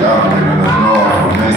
Y'all in the north for me.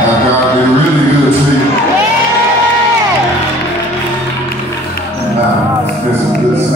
Have God been really good to you?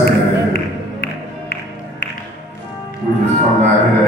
In. We just come down here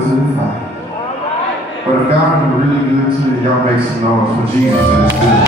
to the fire. But if God been really good to you, y'all make some noise for Jesus and His good.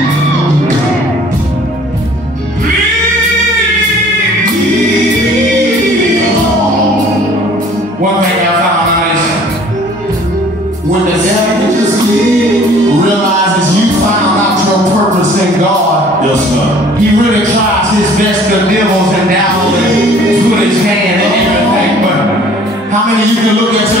You can look at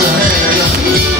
your hand.